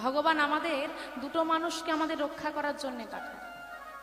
ভগবান আমাদের দুটো মানুষকে আমাদের রক্ষা করার জন্য পাঠায়।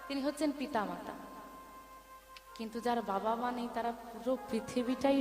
তিনি হচ্ছেন পিতা মাতা কিন্তু যার বাবা মা নেই তারা পুরো পৃথিবীটাই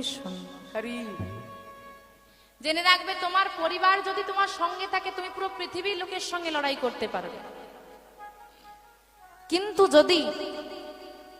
জেনে রাখবে তোমার পরিবার যদি তোমার সঙ্গে থাকে তুমি পুরো পৃথিবীর লোকের সঙ্গে লড়াই করতে পারবে। কিন্তু যদি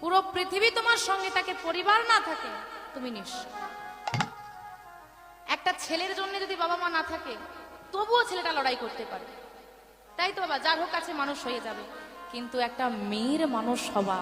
পুরো পৃথিবী তোমার সঙ্গে থাকে পরিবার না থাকে তুমি নিঃস্ব। একটা ছেলের জন্য যদি বাবা মা না থাকে তবুও ছেলেটা লড়াই করতে পারে। তাই তো বাবা, যার হোক কাছে মানুষ হয়ে যাবে। কিন্তু একটা মেয়ের মানুষ হওয়া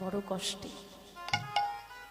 বড় কষ্টে।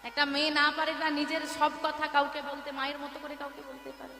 একটা মেয়ে না পারে না নিজের সব কথা কাউকে বলতে, মায়ের মতো করে কাউকে বলতে পারে।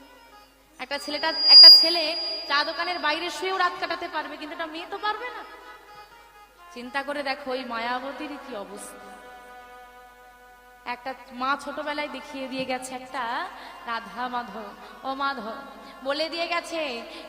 একটা ছেলেটা, একটা ছেলে চা দোকানের বাইরে শুয়েও রাত কাটাতে পারবে, কিন্তু একটা মেয়ে তো পারবে না। চিন্তা করে দেখো, ওই মায়াবতীর কি অবস্থা? একটা মা ছোটবেলায় দেখিয়ে দিয়ে গেছে একটা রাধা মাধব। ও মাধব, বলে দিয়ে গেছে,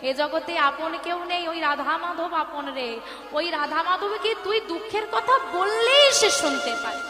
এ জগতে আপন কেউ নেই, ওই রাধা মাধব আপন রে। ওই রাধা মাধবকে তুই দুঃখের কথা বললেই সে শুনতে পারে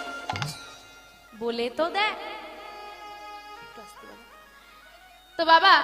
বলে তো দেখ। তো বাবা,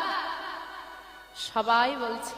সবাই বলছে,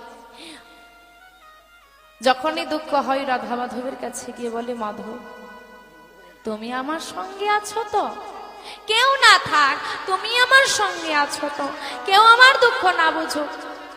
যখনই দুঃখ হয় রাধা মাধবের কাছে গিয়ে বলে, মাধব তুমি আমার সঙ্গে আছো তো? কেউ না থাক, তুমি আমার সঙ্গে আছো তো? কেউ আমার দুঃখ না বুঝো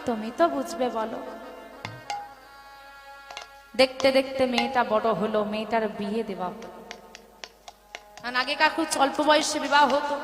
তুমি তো বুঝবে বলো। দেখতে দেখতে মেয়েটা বড় হলো, মেয়েটার বিয়ে দেওয়া। কারণ আগেকার খুব অল্প বয়সে বিবাহ হতো।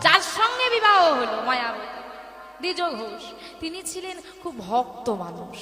যার সঙ্গে বিবাহ হলো, মায়াবতী দ্বিজ ঘোষ তিনি ছিলেন খুব ভক্ত মানুষ।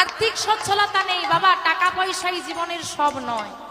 আর্থিক সচ্ছলতা নেই বাবা, টাকা পয়সাই জীবনের সব নয়।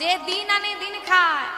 যে দিন আনে দিন খায়।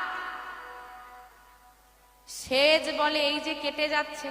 সে যে বলে, এই যে কেটে যাচ্ছে,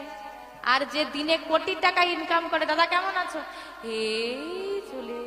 আর যে দিনে কোটি টাকা ইনকাম করে, দাদা কেমন আছো? এই চলে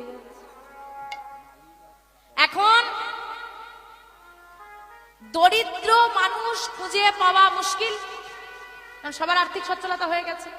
এখন দরিদ্র মানুষ খুঁজে পাওয়া মুশকিল। কারণ সবার আর্থিক সচ্ছলতা হয়ে গেছে।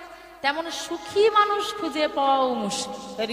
তেমন সুখী মানুষ খুঁজে পাওয়াও মুশকিল।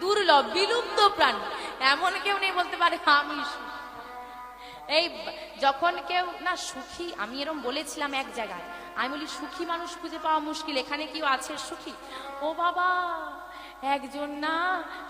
দুর্লভ, বিলুপ্ত প্রাণী। এমন কেউ নেই বলতে পারে, আমি। এই যখন কেউ, না, সুখী, আমি এরকম বলেছিলাম এক জায়গায়। আমি বলি, সুখী মানুষ খুঁজে পাওয়া মুশকিল, এখানে কেউ আছে সুখী? ও বাবা, একজন না,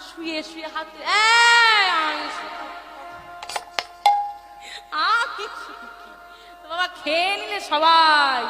শুয়ে শুয়ে হাত বাবা, খেয়ে নিলে সবাই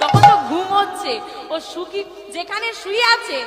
তখন তো ঘুম হচ্ছে, ও সুখী যেখানে শুয়ে আছে,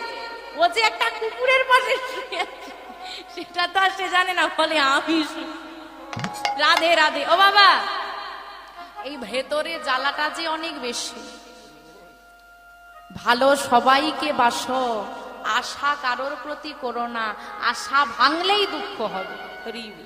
ও যে একটা কুকুরের পাশে শুয়ে আছে। সেটা তো আর সে জানে না বলে আমি রাধে রাধে। ও বাবা এই ভেতরে জ্বালাটা যে অনেক বেশি। ভালো সবাইকে বাসো আশা কারোর প্রতি করো না। আশা ভাঙলেই দুঃখ হবে।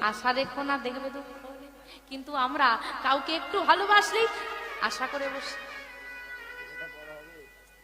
আশা রেখো না দেখবে দুঃখ হবে। কিন্তু আমরা কাউকে একটু ভালোবাসলেই আশা করে বসি।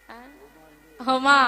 হ্যাঁ? মা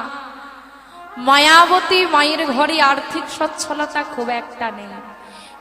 মায়াবতী মায়ের ঘরে আর্থিক সচ্ছলতা খুব একটা নেই।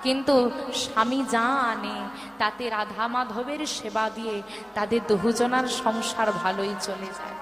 কিন্তু স্বামী যা আনে তাতে রাধা মাধবের সেবা দিয়ে তাদের দুজনার সংসার ভালোই চলে যায়।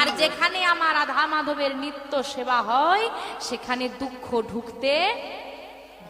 আর যেখানে আমার রাধা মাধবের নিত্য সেবা হয় সেখানে দুঃখ ঢুকতে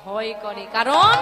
ভয় করে। কারণ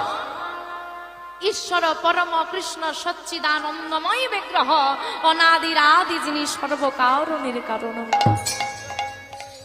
ঈশ্বর পরম কৃষ্ণ সচ্চিদানন্দময় বিগ্রহ অনাদির আদি যিনি সর্বকারণের কারণ।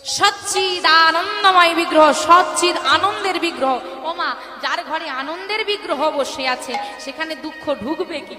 সচ্চিদানন্দময় বিগ্রহ, সচ্চিদ আনন্দের বিগ্রহ। ওমা যার ঘরে আনন্দের বিগ্রহ বসে আছে, সেখানে দুঃখ ঢুকবে কি?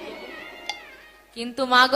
কিন্তু মাগ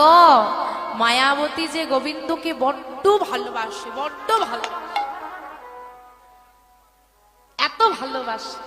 মায়াবতী যে গোবিন্দকে বড্ড ভালোবাসে বড্ড ভালোবাসে। এত ভালোবাসে।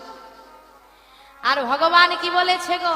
আর ভগবান কি বলেছে গো?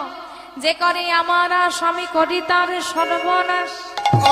যে করে আমার আশ আমি করি তার সর্বনাশ।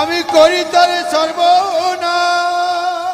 আমি করি তারে সর্বনা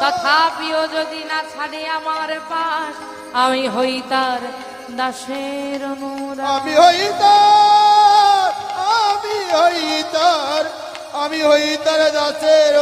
তথাপিও যদি না ছাড়ে আমার পাশ আমি হই তার দাসের অনুরাগ। আমি হই তার আমি হই তার আমি হই তার দাসের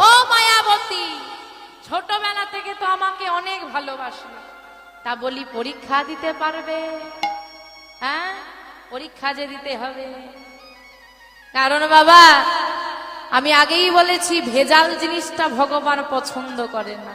ও মায়াবতী ছোটবেলা থেকে তো আমাকে অনেক ভালোবাসে। তা বলি পরীক্ষা দিতে পারবে? হ্যাঁ? পরীক্ষা যে দিতে হবে। কারণ বাবা আমি আগেই বলেছি, ভেজাল জিনিসটা ভগবান পছন্দ করে না।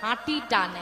খাঁটি টানে।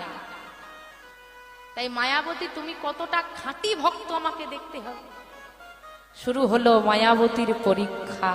তাই মায়াবতী, তুমি কতটা খাঁটি ভক্ত আমাকে দেখতে হবে। শুরু হলো মায়াবতীর পরীক্ষা।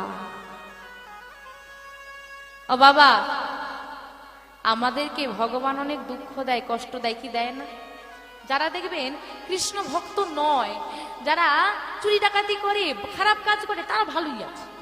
ও বাবা, আমাদেরকে ভগবান অনেক দুঃখ দেয়, কষ্ট দেয়, কি দেয় না? যারা দেখবেন, কৃষ্ণ ভক্ত নয়, যারা চুরি ডাকাতি করে, খারাপ কাজ করে, তারা ভালোই আছে।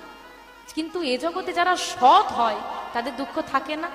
কিন্তু এ জগতে যারা সৎ হয়, তাদের দুঃখ থাকে না।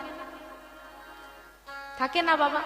থাকে না, বাবা।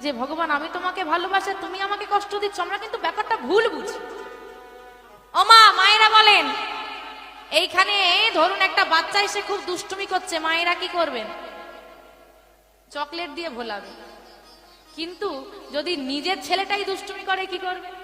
যে, ভগবান, আমি তোমাকে ভালোবাসে, তুমি আমাকে কষ্ট দিচ্ছ, আমরা কিন্তু ব্যাপারটা ভুল বুঝি। অমা মায়েরা বলেন, এইখানে ধরুন একটা বাচ্চা এসে খুব দুষ্টুমি করছে, মায়েরা কি করবেন? চকলেট দিয়ে ভোলাবে। কিন্তু যদি নিজের ছেলেটাই দুষ্টুমি করে, কি করবে?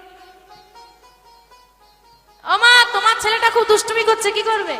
ওমা, তোমার ছেলেটা খুব দুষ্টুমি করছে, কি করবে?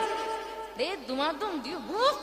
রে দুমাদুম দিও বুক।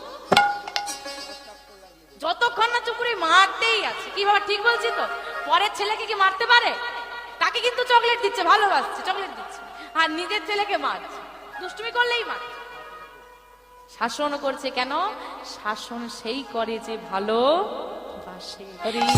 যতক্ষণ না চুপ করে মারতেই আছে, কি বাবা, ঠিক বলছি তো? পরের ছেলেকে কি মারতে পারে? তাকে কিন্তু চকলেট দিচ্ছে, ভালোবাসছে, চকলেট দিচ্ছে। আর নিজের ছেলেকে মারছে। দুষ্টুমি করলেই মার শাসন করছে কেন? শাসন সেই করে যে ভালো বাসে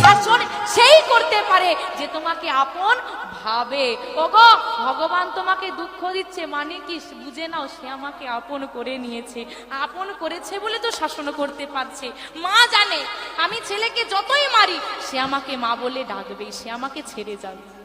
শাসন সেই করতে পারে যে তোমাকে আপন ভাবে। ওগো, ভগবান তোমাকে দুঃখ দিচ্ছে মানে কি? বুঝে নাও, সে আমাকে আপন করে নিয়েছে। আপন করেছে বলে তো শাসন করতে পারছে। মা জানে, আমি ছেলেকে যতই মারি, সে আমাকে মা বলে ডাকবে, সে আমাকে ছেড়ে যাবে।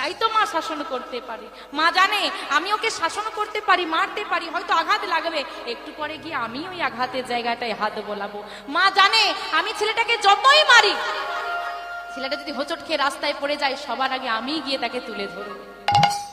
তাই তো মা শাসন করতে পারে। মা জানে, আমি ওকে শাসন করতে পারি, মারতে পারি, হয়তো আঘাত লাগবে। একটু পরে গিয়ে আমি ওই আঘাতের জায়গাটায় হাত বোলাবো। মা জানে, আমি ছেলেটাকে যতই মারি, ছেলেটা যদি হোঁচট খেয়ে রাস্তায় পড়ে যায়, সবার আগে আমি গিয়ে তাকে তুলে ধরব।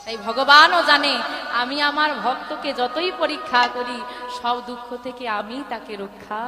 তাই ভগবানও জানে, আমি আমার ভক্তকে যতই পরীক্ষা করি, সব দুঃখ থেকে আমি তাকে রক্ষা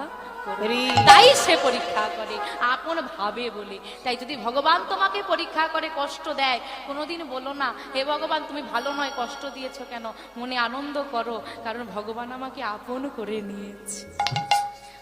করি। তাই সে পরীক্ষা করে আপন ভাবে বলে। তাই যদি ভগবান তোমাকে পরীক্ষা করে কষ্ট দেয় কোনোদিন বলো না হে ভগবান তুমি ভালো নয় কষ্ট দিয়েছ কেন? মনে আনন্দ করো কারণ ভগবান আমাকে আপন করে নিয়েছে।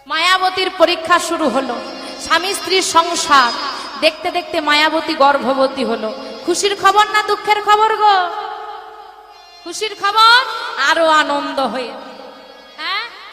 মায়াবতীর পরীক্ষা শুরু হলো স্বামী স্ত্রীর সংসার। দেখতে দেখতে মায়াবতী গর্ভবতী হলো। খুশির খবর না দুঃখের খবর গো? খুশির খবর আরও আনন্দ হয়ে হ্যাঁ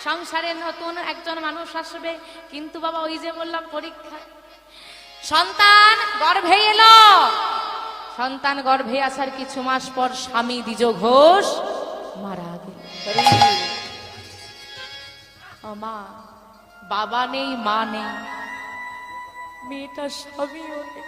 সংসারে নতুন একজন মানুষ আসবে। কিন্তু বাবা, ওই যে বললাম, পরীক্ষা। সন্তান গর্ভে এলো। সন্তান গর্ভে আসার কিছু মাস পর স্বামী দ্বিজ ঘোষ মারা মা, বাবা নেই, মা নেই। মেয়েটা স্বামীও নেই।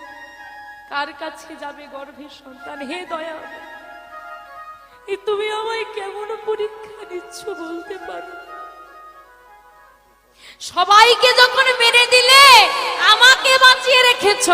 কার কাছে যাবে গর্ভের সন্তান? হে দয়া তুমি আমায় কেমন পরীক্ষা নিচ্ছ বলতে পারো? সবাইকে যখন মেরে দিলে, আমাকে বাঁচিয়ে রেখেছ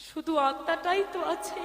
শুধু আত্মাটাই তো আছে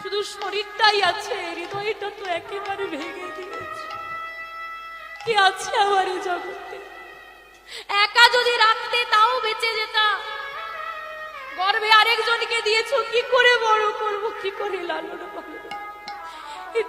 শুধু শরীরটাই আছে, হৃদয়টা তো একেবারে ভেঙে দিয়েছে। কি আছে আমার এই জগতে? একা যদি রাখতে তাও বেঁচে যেতাম। গর্বে আরেকজনকে দিয়েছ, কি করে বড় করব? কি করে লালন এ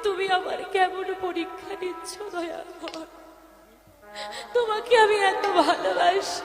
তুমি আমার কেমন পরীক্ষা নিচ্ছ দয়া তোমাকে আমি এত ভালোবাসি,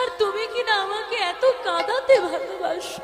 আর তুমি কি না আমাকে এত কাঁদাতে ভালোবাসো?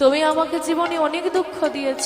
তুমি আমাকে জীবনে অনেক দুঃখ দিয়েছ।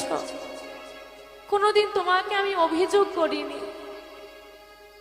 কোনোদিন তোমাকে আমি অভিযোগ করিনি।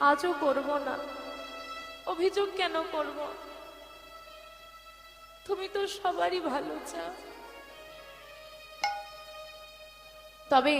আজও করব না। অভিযোগ কেন করব? তুমি তো সবারই ভালো চাও। তবে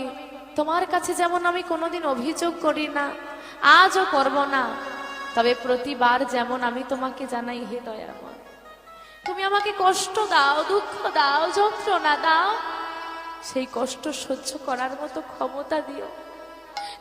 তোমার কাছে যেমন আমি কোনোদিন অভিযোগ করি না, আজও করব না। তবে প্রতিবার যেমন আমি তোমাকে জানাই, হে দয়াময়, তুমি আমাকে কষ্ট দাও, দুঃখ দাও, যন্ত্রণা দাও, সেই কষ্ট সহ্য করার মতো ক্ষমতা দিও।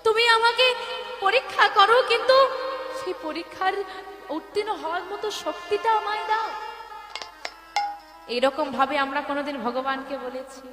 তুমি আমাকে পরীক্ষা করো, কিন্তু সেই পরীক্ষার উত্তীর্ণ হওয়ার মতো শক্তিটা আমায় দাও। এইরকম ভাবে আমরা কোনোদিন ভগবানকে বলেছি।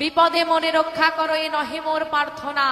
বিপদে মনে রক্ষা করো, এ নহে মোর প্রার্থনা।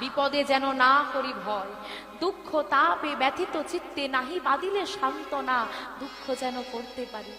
বিপদে যেন না করি ভয়। দুঃখ তাপে ব্যথিত চিত্তে নাহি বাদিলে সান্ত্বনা। দুঃখ যেন করতে পারি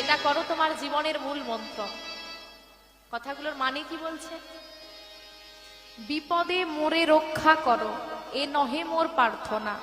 এটা করো তোমার জীবনের মূল মন্ত্র। কথাগুলোর মানে কি বলছে? বিপদে মোরে রক্ষা করো, এ নহে মোর প্রার্থনা।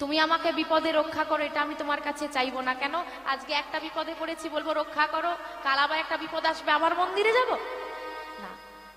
তুমি আমাকে বিপদে রক্ষা করো, এটা আমি তোমার কাছে চাইব না। কেন? আজকে একটা বিপদে পড়েছি, বলব রক্ষা করো। কাল আবার একটা বিপদ আসবে, আবার মন্দিরে যাব? না,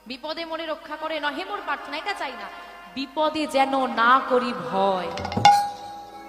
বিপদে মনে রক্ষা করে নহে মোর প্রার্থনা, এটা চাই না। বিপদে যেন না করি ভয়।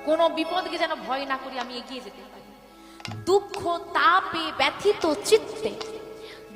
কোনো বিপদকে যেন ভয় না করি, আমি এগিয়ে যেতে পারি। দুঃখ, তাপে ব্যথিত চিত্তে।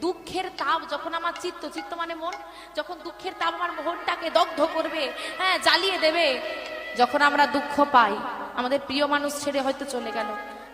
দুঃখের তাপ যখন আমার চিত্ত চিত্ত মানে মন, যখন দুঃখের তাপ আমার মনটাকে দগ্ধ করবে হ্যাঁ জ্বালিয়ে দেবে যখন আমরা দুঃখ পাই আমাদের প্রিয় মানুষ ছেড়ে হয়তো চলে গেল।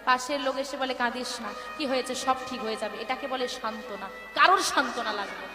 পাশের লোক এসে বলে কাঁদিস না কি হয়েছে? সব ঠিক হয়ে যাবে। এটাকে বলে সান্ত্বনা। কারোর সান্ত্বনা লাগবে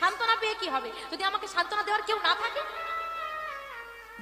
সান্ত্বনা পেয়ে কি হবে? যদি আমাকে সান্ত্বনা দেওয়ার কেউ না থাকে?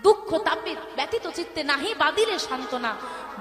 দুঃখ তাপে ব্যতীত চিত্তে নাহি বাদিলে সান্ত্বনা।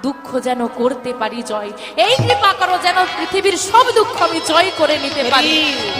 দুঃখ যেন করতে পারি জয়। এই কৃপা করো যেন পৃথিবীর সব দুঃখ আমি জয় করে নিতে পারি।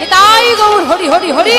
তাই গৌর হরি হরি হরি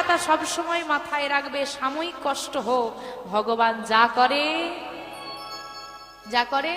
কথা সব সময় মাথায় রাখবে, সাময়িক কষ্ট হোক, ভগবান যা করে যা করে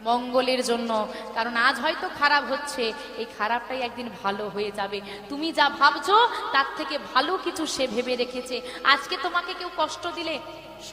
মঙ্গলের জন্য। কারণ আজ হয়তো খারাপ হচ্ছে, এই খারাপটাই একদিন ভালো হয়ে যাবে। তুমি যা ভাবছ, তার থেকে ভালো কিছু সে ভেবে রেখেছে। আজকে তোমাকে কেউ কষ্ট দিলে,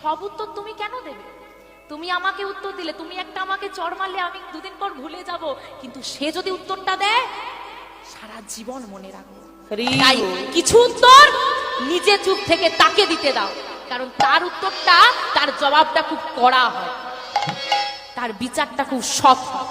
সব উত্তর তুমি কেন দেবে? তুমি আমাকে উত্তর দিলে, তুমি একটা আমাকে চড় মারলে, আমি দুদিন পর ভুলে যাব। কিন্তু সে যদি উত্তরটা দেয়, সারা জীবন মনে রাখব। তাই কিছু উত্তর নিজে চুপ থেকে তাকে দিতে দাও। কারণ তার উত্তরটা, তার জবাবটা খুব কড়া হয়। তার বিচারটা খুব হয়।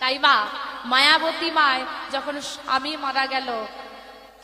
তাই মা, মায়াবতী মায়, যখন স্বামী মারা গেল,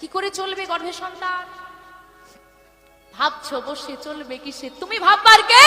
কি করে চলবে গর্ভে সন্তান? ভাবছ, বসে চলবে কিসে? তুমি ভাববার কে?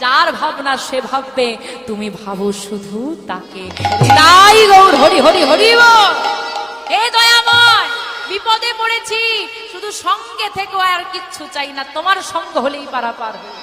যার ভাবনা সে ভাববে, তুমি ভাবো শুধু তাকে। তাই গৌর, হরি হরি হরি বল। হে দয়াময়, বিপদে পড়েছি। শুধু সঙ্গে থেকো, আর কিচ্ছু চাই না। তোমার সঙ্গ হলেই পারাপার হই।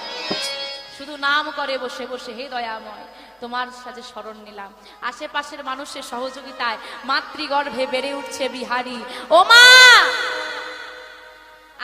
শুধু নাম করে বসে বসে, হে দয়াময়, তোমার সাথে স্মরণ নিলাম। আশেপাশের মানুষের সহযোগিতায় মাতৃগর্ভে বেড়ে উঠছে বিহারি। ও মা!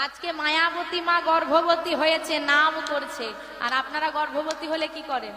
আজকে মায়াবতী মা গর্ভবতী হয়েছে, নাম করছে। আর আপনারা গর্ভবতী হলে কি করেন?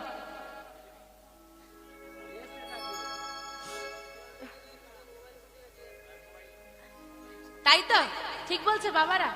তাই তো? ঠিক বলছে বাবারা।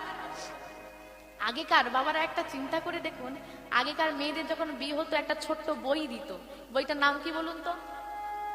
আগেকার বাবারা একটা চিন্তা করে দেখুন, আগেকার মেয়েদের যখন বিয়ে হতো, একটা ছোট্ট বই দিত। বইটার নাম কি বলুন তো?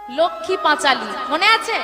লক্ষ্মী পাঁচালি। মনে আছে?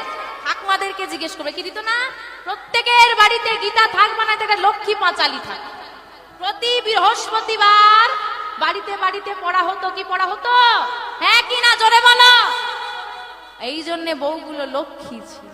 ঠাকুমাদেরকে জিজ্ঞেস করবে, কি দিত না? প্রত্যেকের বাড়িতে গীতা থাক বানাতে একটা লক্ষ্মী পাঁচালি থাক। প্রতি বৃহস্পতিবার বাড়িতে বাড়িতে পড়া হতো, কি পড়া হতো? হ্যাঁ কি না, জোরে বলো। এই জন্যে বউগুলো লক্ষ্মী ছিল।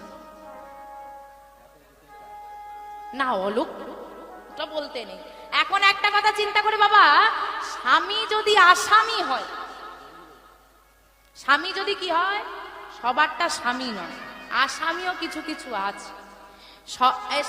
না অলক্ষ্য বলতে নেই। এখন একটা কথা চিন্তা করে বাবা স্বামী যদি আসামি হয় স্বামী যদি কি হয় সবারটা স্বামী নয় আসামিও কিছু কিছু আছে।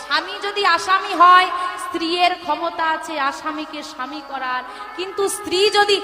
স্বামী যদি আসামি হয় স্ত্রীর ক্ষমতা আছে আসামিকে স্বামী করার কিন্তু স্ত্রী যদি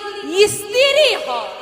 স্ত্রী হয়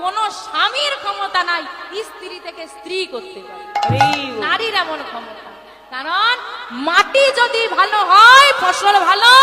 কোন স্বামীর ক্ষমতা নাই স্ত্রী থেকে স্ত্রী করতে পারে। নারীর এমন ক্ষমতা। কারণ মাটি যদি ভালো হয়, ফসল ভালো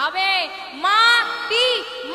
হবে। মাটি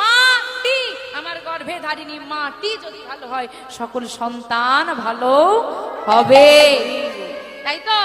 মাটি, আমার গর্ভে ধারিনী, মাটি যদি ভালো হয়, সকল সন্তান ভালো হবে। তাই তো?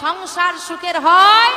সংসার সুখের হয়,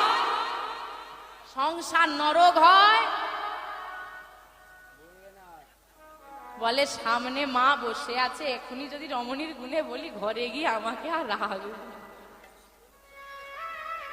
সংসার নরক হয়। বলে, সামনে মা বসে আছে এখনই যদি রমণীর গুণে বলি, ঘরে গিয়ে আমাকে আর রাগ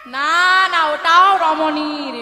না না, ওটাও রমণীর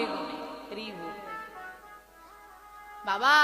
বাবা,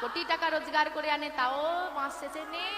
কোটি টাকা রোজগার করে আনে, তাও মাস শেষে নেই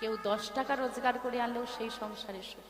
কেউ দশ টাকা রোজগার করে আনলেও সেই সংসারে সুখ।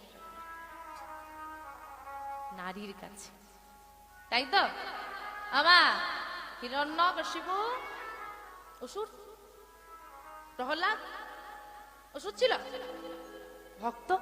নারীর কাছে। তাই তো? আমা হিরণ্য কশিপু অসুর? প্রহ্লাদ, অসুর ছিল? ভক্ত?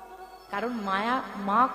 কারণ মায়া, মা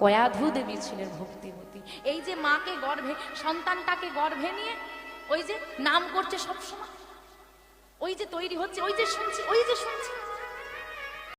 কয়াধু দেবী ছিলেন ভক্তিমতী এই যে মাকে গর্ভে, সন্তানটাকে গর্ভে নিয়ে ওই যে নাম করছে সবসময়। ওই যে তৈরি হচ্ছে, ওই যে শুনছি, ওই যে শুনছি।